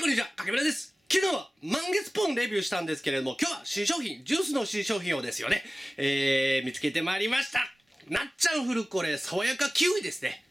い、こんにちは。か村です。昨日は満月ポンレビューしたんですけれども、今日は新商品、ジュースの新商品をですよね、えー、見つけてまいりました。なっちゃんフルコレ爽やかキウイですね。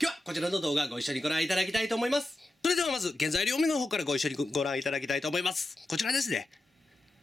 今日はこちらの動画ご一緒にご覧いただきたいと思います。それではまず、原材料目の方からご一緒にご覧いただきたいと思います。こちらですね。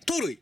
糖類。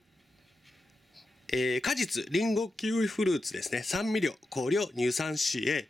えー、果実、リンゴ、キウイフルーツですね。酸味料、香料、乳酸脂へ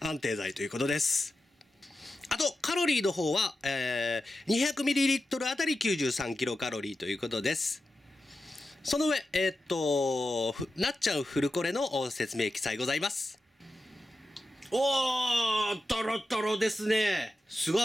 安定剤ということです。あと、カロリーの方は、えー、200ml あたり93キロカロリーということです。その上、えー、っと、なっちゃうフルコレの説明記載ございます。おー、トロトロですね。すごい。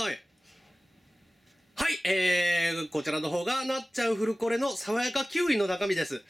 はい、えー、こちらの方がなっちゃうフルコレの爽やかキウイの中身です。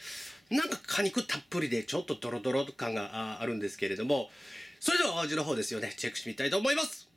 なんか果肉たっぷりでちょっとドロドロ感があるんですけれども、それではお味の方ですよね、チェックしてみたいと思います。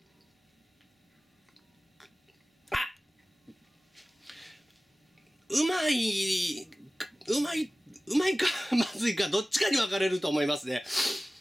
うい、うまい、うまいか、まずいか、どっちかに分かれると思いますね。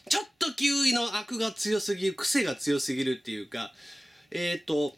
ちょっとキウイのアクが強すぎる、癖が強すぎるっていうか、えっ、ー、と、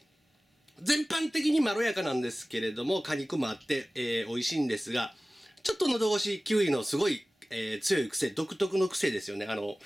全般的にまろやかなんですけれども、果肉もあって、えー、美味しいんですが、ちょっと喉越し、キウイのすごい、えー、強い癖、独特の癖ですよね。あの、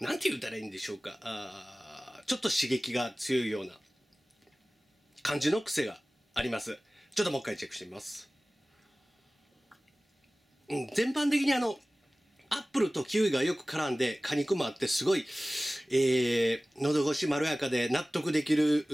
なんて言ったらいいんでしょうか。あちょっと刺激が強いような感じの癖があります。ちょっともう一回チェックしてみます。うん、全般的にあの、アップルとキウイがよく絡んで果肉もあってすごい、えー、喉越しまろやかで納得できる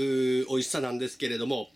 美味しさなんですけれども、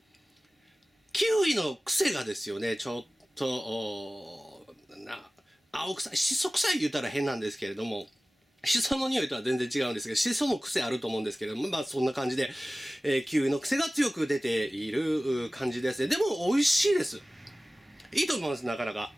キウイの癖がですよね、ちょっと、な、青臭い、しそ臭い言うたら変なんですけれども、シソの匂いとは全然違うんですけど、シソも癖あると思うんですけれども、まあそんな感じで、えー、キウイの癖が強く出ている感じですね。でも美味しいです。いいと思います、なかなか。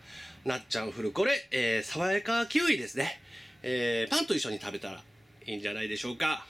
なっちゃんフルこれ、えー、爽やかキウイですね。えー、パンと一緒に食べたらいいんじゃないでしょうか。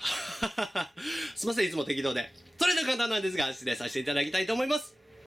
すいません、いつも適当で。それでは簡単なんですが、失礼させていただきたいと思います。